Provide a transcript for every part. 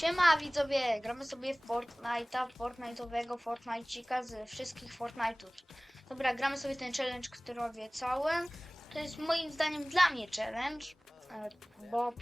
Siema widzowie, gramy sobie w Fortnite'a, Fortnite'owego Fortnite'cika z wszystkich Fortnite'ów. Dobra, gramy sobie ten challenge, który obiecałem. To jest moim zdaniem dla mnie challenge, bo,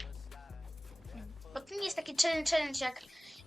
bo to nie jest taki challenge, challenge jak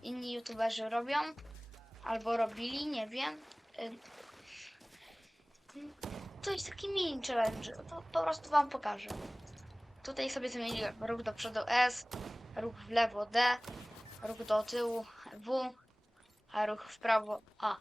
inni youtuberzy robią, albo robili, nie wiem. To jest taki mini challenge, to po prostu wam pokażę. Tutaj sobie zmieniłem ruch do przodu S, ruch w lewo D, ruch do tyłu W, a ruch w prawo A.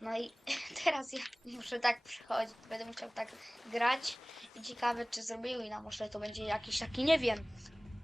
No i teraz ja muszę tak przychodzić, będę musiał tak grać i ciekawe czy zrobił i na może to będzie jakiś taki, nie wiem.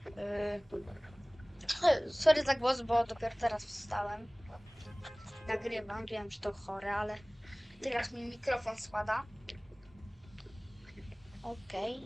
Yy... Sorry za głos, bo dopiero teraz wstałem. Nagrywam, wiem, że to chore, ale teraz mi mikrofon spada. Okej.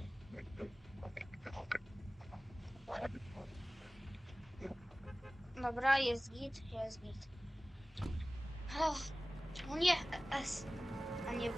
Dobra, jest git, jest git. O, o nie, S, a nie W.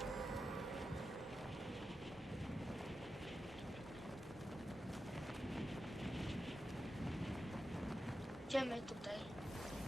Idziemy tutaj.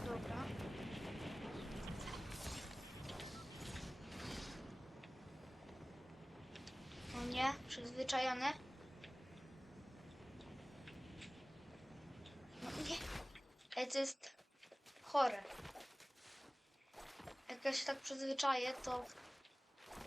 Dobra. O nie, przyzwyczajone. No nie. Ej, to jest chore. Jak ja się tak przyzwyczaję, to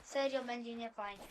serio będzie niefajnie.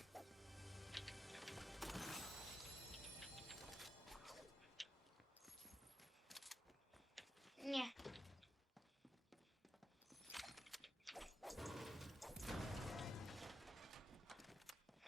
Nie.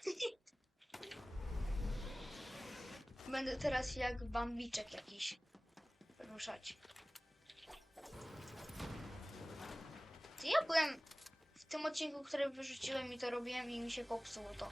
Będę teraz jak bambiczek jakiś ruszać. Ja byłem w tym odcinku, który wyrzuciłem i to robiłem i mi się popsuło to.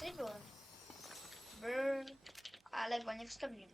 Ty byłem. Brr, ale go nie wstawiłem.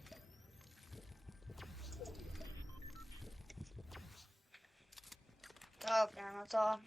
Dobra, no to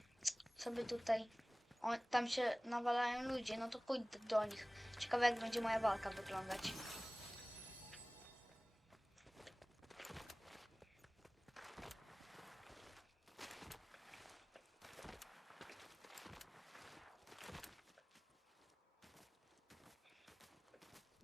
sobie tutaj. O, tam się nawalają ludzie, no to pójdę do nich. Ciekawe jak będzie moja walka wyglądać.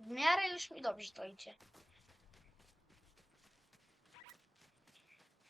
W miarę już mi dobrze to idzie.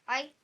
Aj.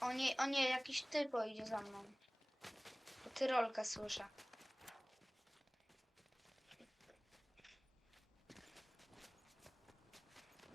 O nie, o nie, jakiś typo idzie za mną. To Tyrolka słyszę.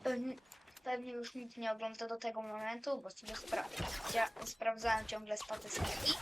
Pewnie, pewnie już nikt nie ogląda do tego momentu, bo sobie spra ja sprawdzałem ciągle statystyki.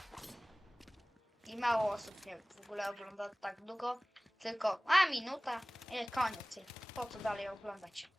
I mało osób mnie w ogóle ogląda tak długo. Tylko, a minuta, i koniec. Po co dalej oglądać?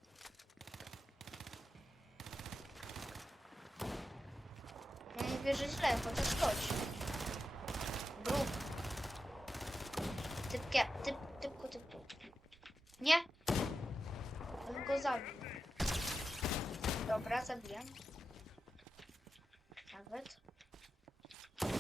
Ja mówię, że źle, chociaż chodź. Bruk. Typkie, typ, typku, typku. Nie? Bym go zabił. Dobra, zabiłem. Nawet.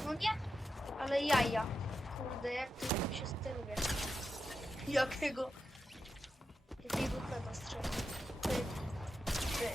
No nie, ale jaja. Kurde, jak ty się steruje. Jakiego? Jakiego chleba strzelił? Ty. Ty.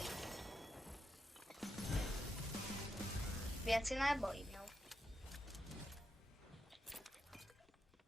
Więcej naboi miał.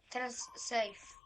Teraz save.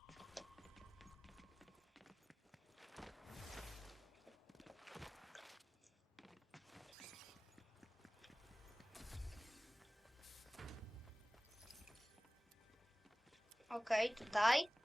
Okej, tutaj.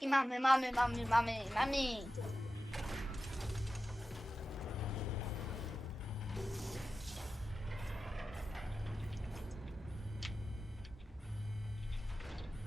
I mamy, mamy, mamy, mamy, mamy.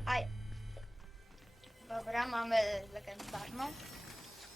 Aj. Dobra, mamy legendarną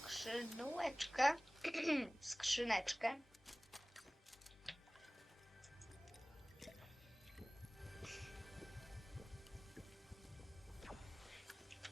skrzyneczkę. Skrzyneczkę.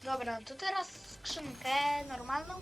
Dobra, to teraz skrzynkę normalną.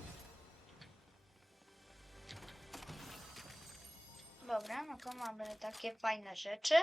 Dobra, no to mamy takie fajne rzeczy.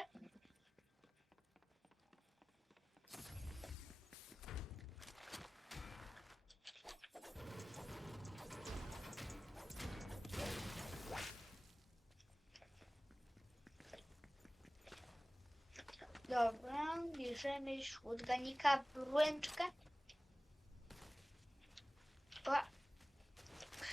Dobra, bierzemy shotgunika, bręczkę.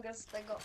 Mogę z tego.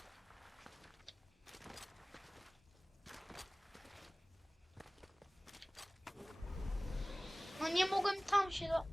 No nie mogłem tam się do...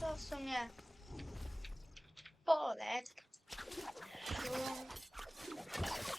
To w sumie... Polek.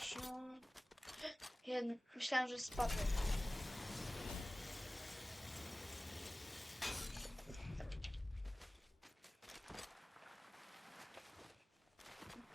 Sium. Jedno. Myślałem, że spadłem.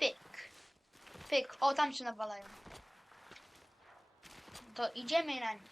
Pyk. Pyk. O, tam się nawalają. To idziemy na nich.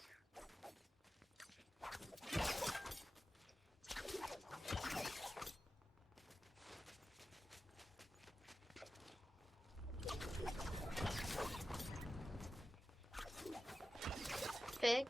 Pyk.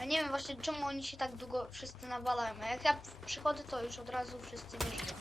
A nie wiem właśnie czemu oni się tak długo wszyscy nawalają. A jak ja przychodzę, to już od razu wszyscy nie żyją.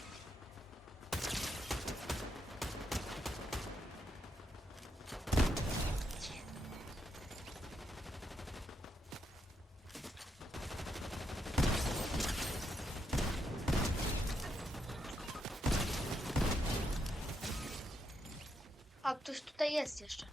A ktoś tutaj jest jeszcze.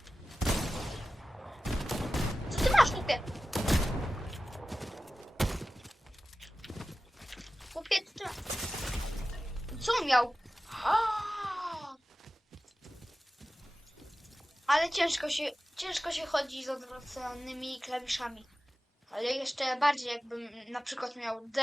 Co ty masz, chłopie? Chłopie, co miał? Ale ciężko się, ciężko się chodzi z odwracanymi klawiszami. Ale jeszcze bardziej jakbym na przykład miał D,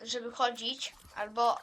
żeby chodzić, albo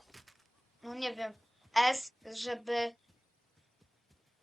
no nie wiem, S, żeby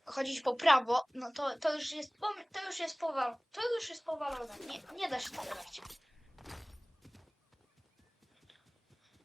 chodzić po prawo, no to, to już jest to już jest powalone. To już jest powalone. Nie, nie da się tak grać.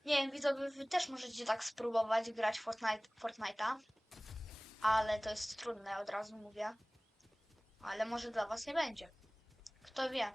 Nie wiem, widzowie, wy też możecie tak spróbować grać Fortnite, Fortnite'a. Ale to jest trudne, od razu mówię. Ale może dla was nie będzie. Kto wie.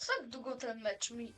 Co tak długo ten mecz mi...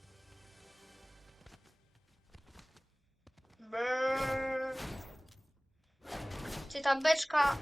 Czy ta beczka y,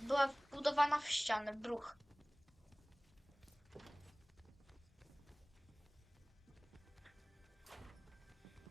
była wbudowana w ścianę, bruch.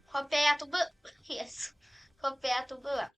Chłopie, ja tu byłem. Jest. Chłopie, ja tu byłem.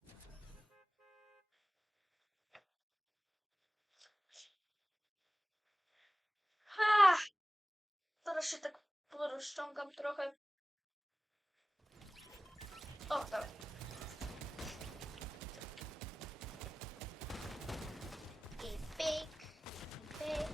Ha! Teraz się tak porozciągam trochę. O, tak. I pyk, i pyk,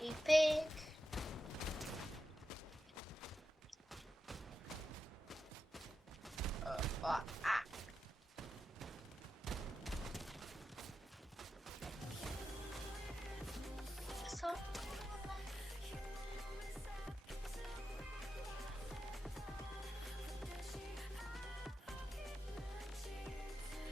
i pyk. O, o, a.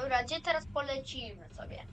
Dobra, gdzie teraz polecimy sobie?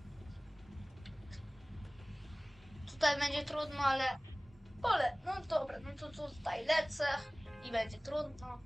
Tutaj będzie trudno, ale pole. No dobra, no to tutaj lecę i będzie trudno.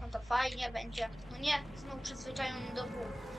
No to fajnie będzie. No nie, znowu przyzwyczajony do góry.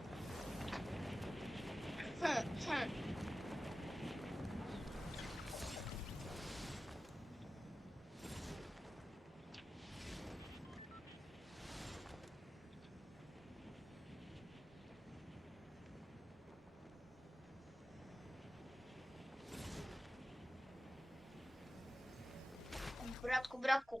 bratku, bratku.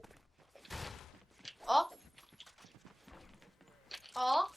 O! O!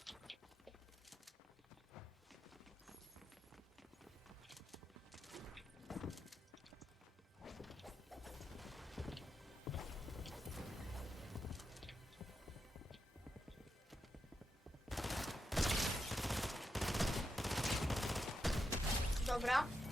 Dobra.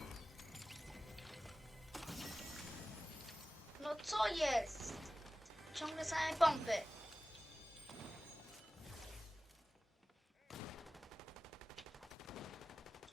Co jest? Ciągle same pompy.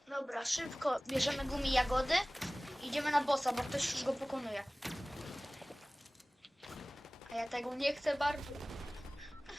Dobra, szybko bierzemy gumi jagody. Idziemy na bossa, bo ktoś już go pokonuje. A ja tego nie chcę bardzo.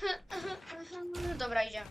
Dobra, idziemy.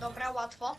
Dobra, łatwo.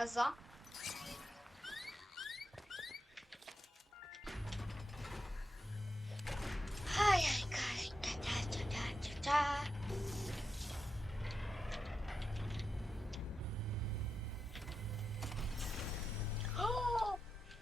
Eza.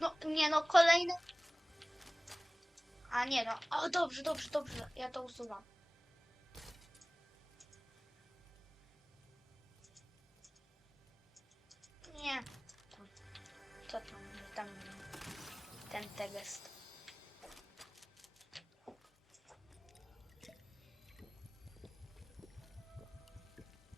No, nie no, kolejny. A nie no, o dobrze, dobrze, dobrze, ja to usuwam.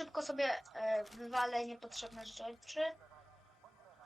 Szybko sobie e, wywalę niepotrzebne rzeczy.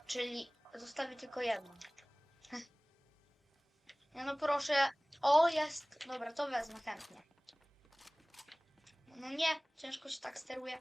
Czyli zostawię tylko jedną. Nie no proszę. O, jest. Dobra, to wezmę chętnie. No nie, ciężko się tak steruje.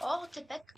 O, typek.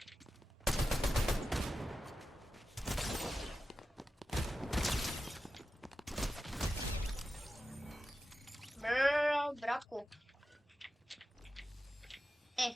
Brrr, bratku. E.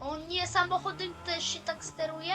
O nie, samochodem też się tak steruje?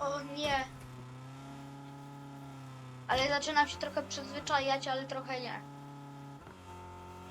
O nie. Ale zaczynam się trochę przyzwyczajać, ale trochę nie.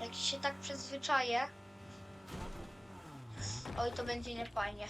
Jak się tak przyzwyczaję. Oj, to będzie niefajnie.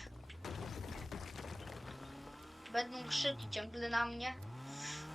Będą krzyki ciągle na mnie.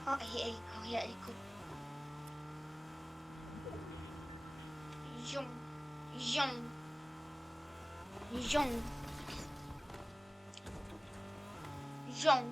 Ojejku, jejku. Ziom, ziom, ziom, ziom.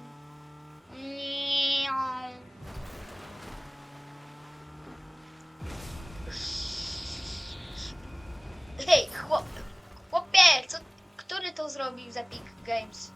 Miau. Hej, chłop, chłopie, co, który to zrobił z Epic Games?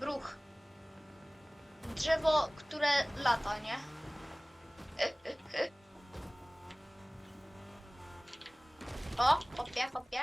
Bruch. Drzewo, które lata, nie? Hopie.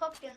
Hopie.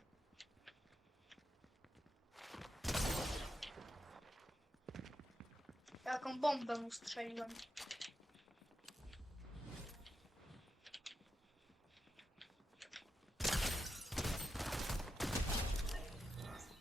Jaką bombę mu.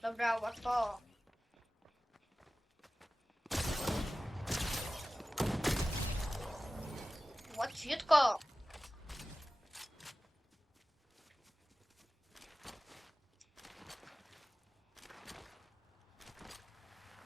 Dobra, łatwo. Łatwiutko.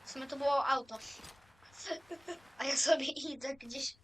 W sumie to było auto. A ja sobie idę gdzieś.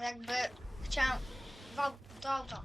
Jakby chciałam do auta.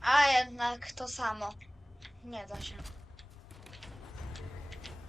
A jednak to samo. Nie da się.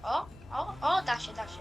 O, o, o, da się, da się.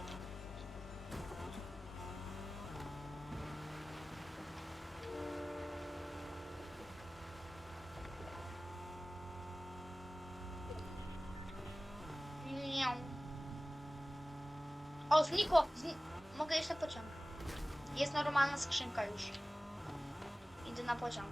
Miau. O, znikło! Zni Mogę na pociąg. Jest normalna skrzynka już. Idę na pociąg.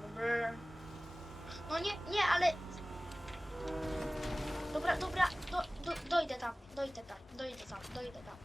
No nie, nie, ale... Dobra, dobra, do, do, dojdę tam, dojdę tam, dojdę tam, dojdę tam.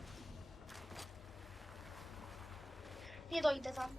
Nie dojdę tam.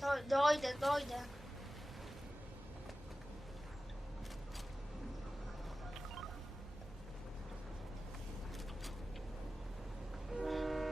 Do, dojdę, dojdę.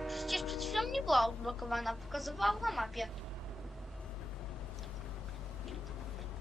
Przecież przed chwilą nie była odblokowana, pokazywała na mapie.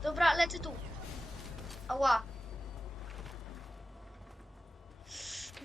Dobra, lecę tu. Ała.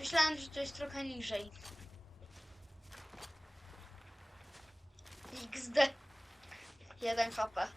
Myślałem, że to jest trochę niżej. XD. 1 HP.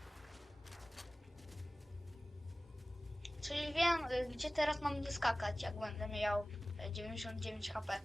Czyli wiem, y, gdzie teraz mam wyskakać, jak będę miał y, 99 HP.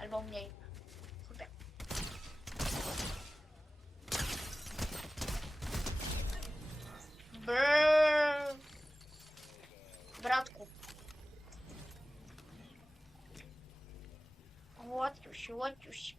Albo mniej. Kurde. Brrr. Bratku. Łaciuś.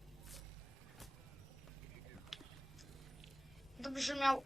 Dobrze, miał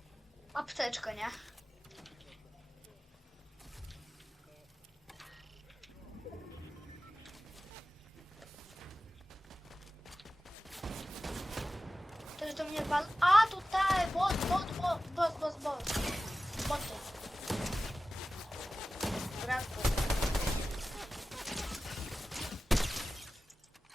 apteczkę, nie? Ktoś do mnie wal... A, tutaj! Bot, bot, bot, bot, bot, bot. Boty. Bratku.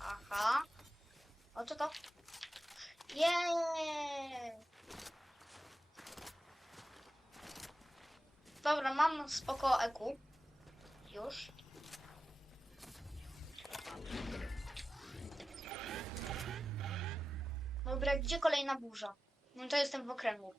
Aha. O co to? Jeee! Dobra, mam spoko EQ. Już. Dobra, gdzie kolejna burza? No to jestem w okręgu.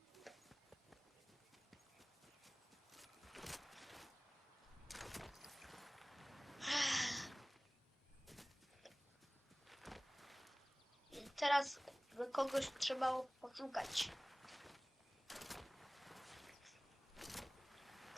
I teraz kogoś trzeba poszukać.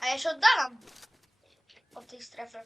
A ja się oddalam od tej strefy.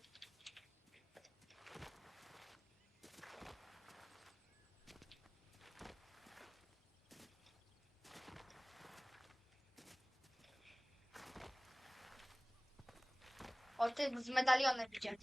O, ty z medalionem idzie.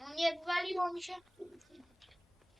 No nie, wywaliło mi się.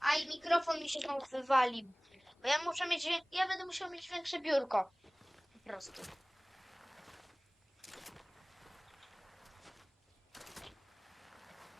A i mikrofon mi się znowu wywalił. Bo ja muszę mieć, ja będę musiał mieć większe biurko. Po prostu.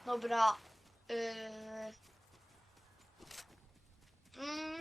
Dobra. Yy...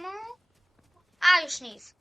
No. A, już nic.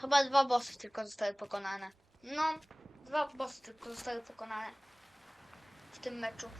Chyba dwa bossy tylko zostały pokonane. No, dwa bossy tylko zostały pokonane w tym meczu.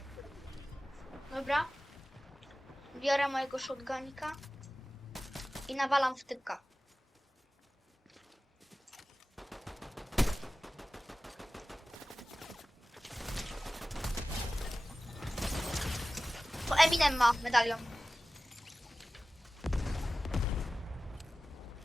Dobra. Biorę mojego shotgunika i nawalam w typka. To Eminem ma medalion.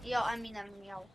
Jo, Eminem miał.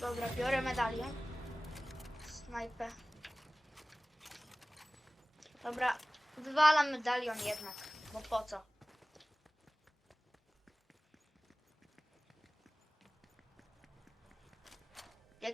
Dobra, biorę medalion. Snajpę. Dobra, wywalam medalion jednak, bo po co?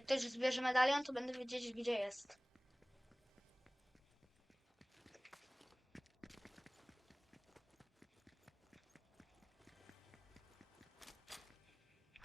Ktoś zbierze medalion, to będę wiedzieć, gdzie jest.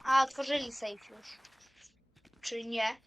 A, otworzyli safe już. Czy nie?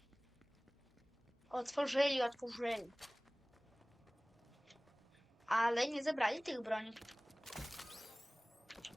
Otworzyli, otworzyli. Ale nie zebrali tych broni.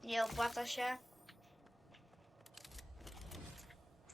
Nie opłaca się.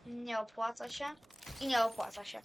Nie opłaca się. I nie opłaca się.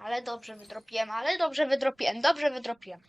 Ale dobrze wydropiłem, ale dobrze wydropiłem, dobrze wydropiłem.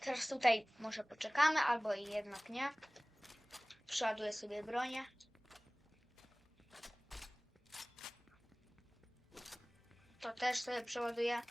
Teraz tutaj może poczekamy, albo i jednak nie. Przeładuję sobie bronię. To też sobie przeładuję.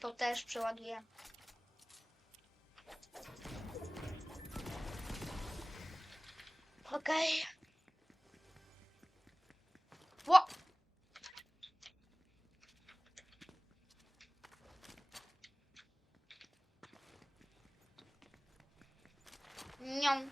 To też przeładuję. Okej. Ło! Nią.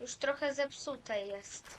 Już trochę zepsute jest.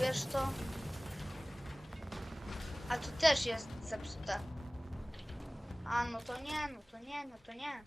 Wiesz to? A tu też jest zepsute. A no to nie, no to nie, no to nie.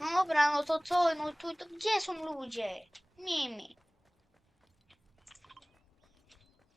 No dobra, no to co? No tu to gdzie są ludzie? Mimi.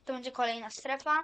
To będzie kolejna strefa.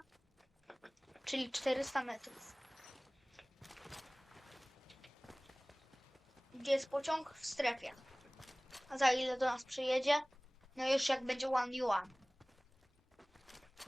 czyli 400 metrów. Gdzie jest pociąg? W strefie. A za ile do nas przyjedzie? No już jak będzie one one.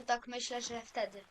Tak myślę, że wtedy.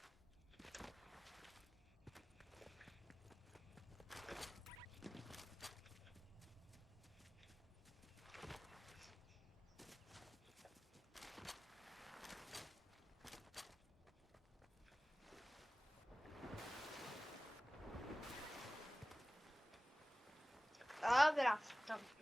Dobra, dobra.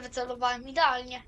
Wycelowałem, idealnie.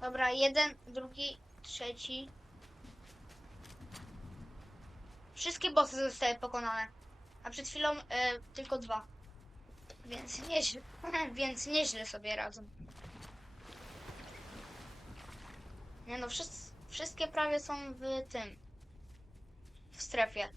Dobra, jeden, drugi, trzeci. Wszystkie bossy zostały pokonane. A przed chwilą e, tylko dwa. Więc nieźle, więc nieźle sobie radzą. Nie no, wszys- wszystkie prawie są w tym. W strefie.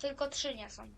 Tylko trzy nie są.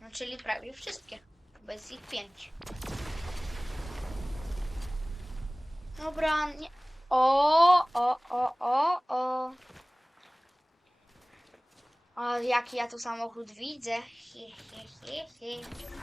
No czyli prawie wszystkie. Bo jest ich pięć. Dobra, nie. O, o, o, o, o. O, jaki ja tu samochód widzę. Hi.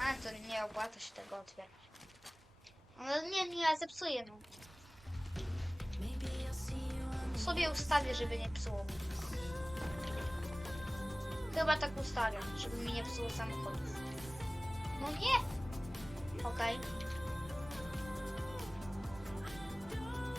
A, to nie opłaca się tego otwierać. No nie, nie, ja zepsuję, no. Sobie ustawię, żeby nie psuło mi. Chyba tak ustawiam, żeby mi nie psuło samochodów. No nie! Okej.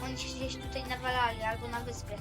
Oni się gdzieś tutaj nawalali, albo na wyspie.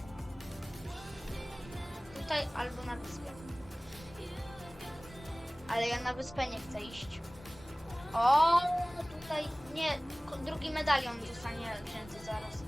Tutaj, albo na wyspie. Ale ja na wyspę nie chcę iść. O, tutaj nie, drugi medalion zostanie wzięty zaraz.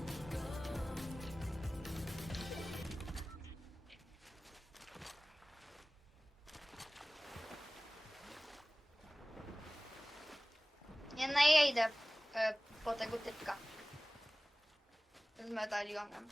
Nie najedę e, po tego typka z medalionem.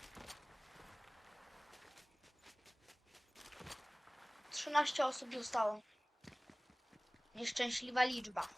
13 osób zostało. Nieszczęśliwa liczba.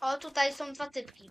O, tutaj są dwa typki.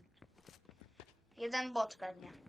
Jeden bot pewnie.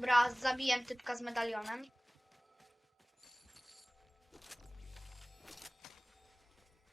Dobra, zabiłem typka z medalionem.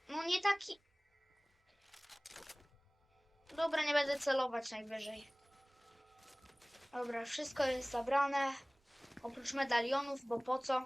No nie taki... Dobra, nie będę celować najwyżej. Dobra, wszystko jest zabrane. Oprócz medalionów, bo po co?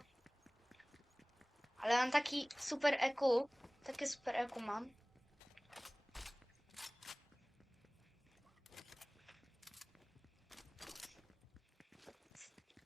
Ale mam taki super EQ. Takie super EQ mam.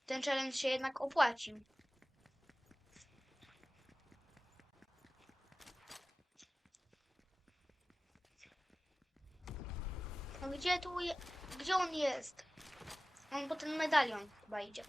Ten challenge się jednak opłacił. No gdzie tu je... Gdzie on jest? On po ten medalion chyba idzie.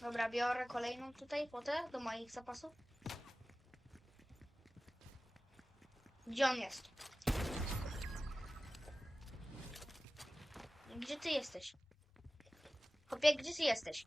Dobra, biorę kolejną tutaj potę do moich zapasów. Gdzie on jest? Gdzie ty jesteś? Chłopie, gdzie ty jesteś?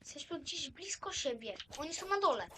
Jesteśmy gdzieś blisko siebie. Oni są na dole.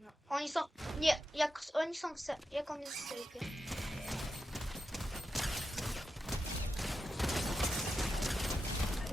No, oni są... Nie, jak oni są w se... Jak on jest w sejfie?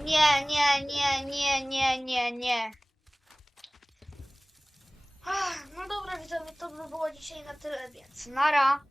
Nie, nie, nie, nie, nie, nie, nie. No dobra, widzowie, to by było dzisiaj na tyle, więc nara.